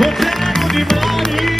Oceano de mari